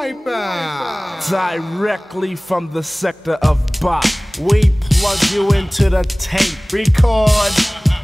Wipeout. Directly from the sector of Bop. We plug you into the tape. Record.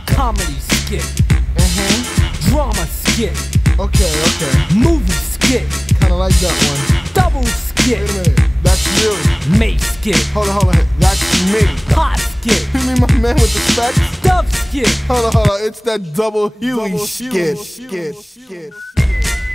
Comedy skit. Mm-hmm. Drama skit. Okay, okay. Movie skit. Kinda like that one. Double Wait skit. a minute. That's you. Mase skit. Hold on, hold on. That's me. Pos skit. You mean my man with the specs? Dove skit. Hold on, hold on. It's that double Huey skit. Skit. Skit. Microphone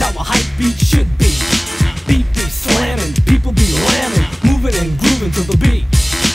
how a hype beat should be. Beat be slamming, people be ramming, moving and grooving to the beat.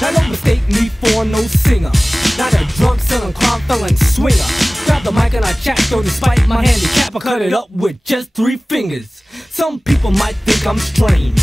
Now don't mistake me for no singer. Not a drunk selling crime felon swinger. Grab the mic and I chat, though despite my handicap, I cut it up with just three fingers. Some people might think I'm strange.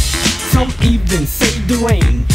Some even say deranged.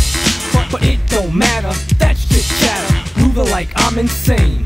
But, but it don't matter, that's just chatter. Moving like I'm insane.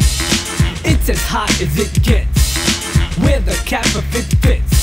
It's as hot as it gets. Where the cap of it fits.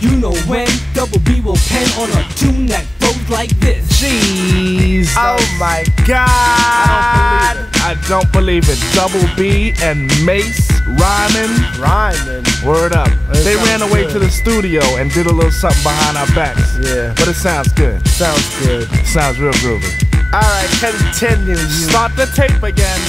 You know when Double B will pen on a tune that goes like this. Jeez. Oh my God. I don't believe it. I don't believe it. Double B and Mase rhyming. Rhyming. Word up. It They ran away good. to the studio and did a little something behind our backs. Yeah. But it sounds good. Sounds good. Sounds real groovy. Alright, continue. You. Start the tape again.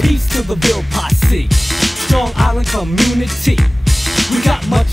Peace to the Bill Posse. Strong Island community.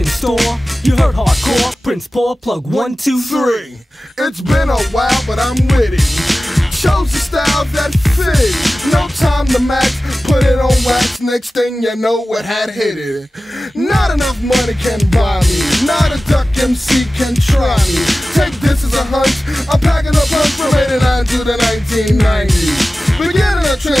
In store. You heard hardcore. Prince Paul plug one, two, three. It's been a while, but I'm with it. Chose the style that fit. No time to match, put it on wax. Next thing you know, what had hit it. Not enough money can buy me. Not a duck MC can try me. Take this as a hunch. I'm packing a punch from 89 to the 1990s. Beginning a trend,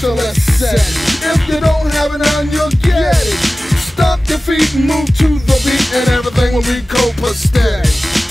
so let's set it. If you don't have it on, you'll get it. Stop feet and move to the and everything will be copacetic.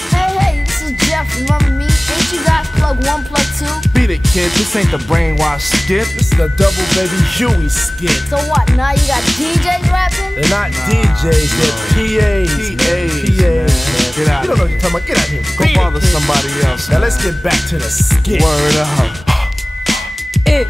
Hey, hey, this is Jeff. Remember me? Ain't you guys plug one, plug two? Beat it, kid. This ain't the brainwash skit. This is the double baby Huey skit. So what? Now you got DJs rapping? They're not DJs, they're PAs. man. PAs, PAs, man. man. Get out You don't know what you're talking about. Get out here. Go Beat bother it, somebody else. Now man. let's get back to the skit. Word up. It,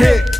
Hit. It.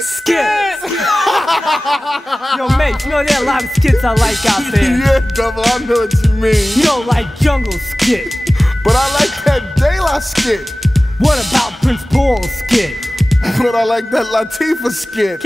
skits. Yo, mate, you know there are a lot of skits I like out there. yeah, double, I know what you mean. You don't like jungle skit. But I like that daylight skit. What about Prince Paul skit? But I like that Latifah skit.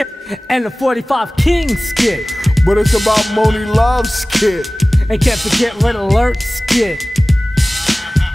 And the 45 King skit. But it's about Monie Love skit. And can't forget Red Alert skit.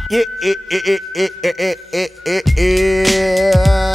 Yeah, yeah, yeah, yeah, yeah, yeah, yeah.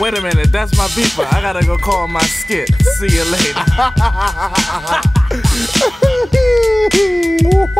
Wait a minute, that's my beeper. I gotta go call my skit. See you later.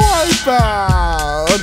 Wipeout.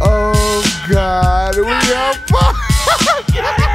oh God, we are.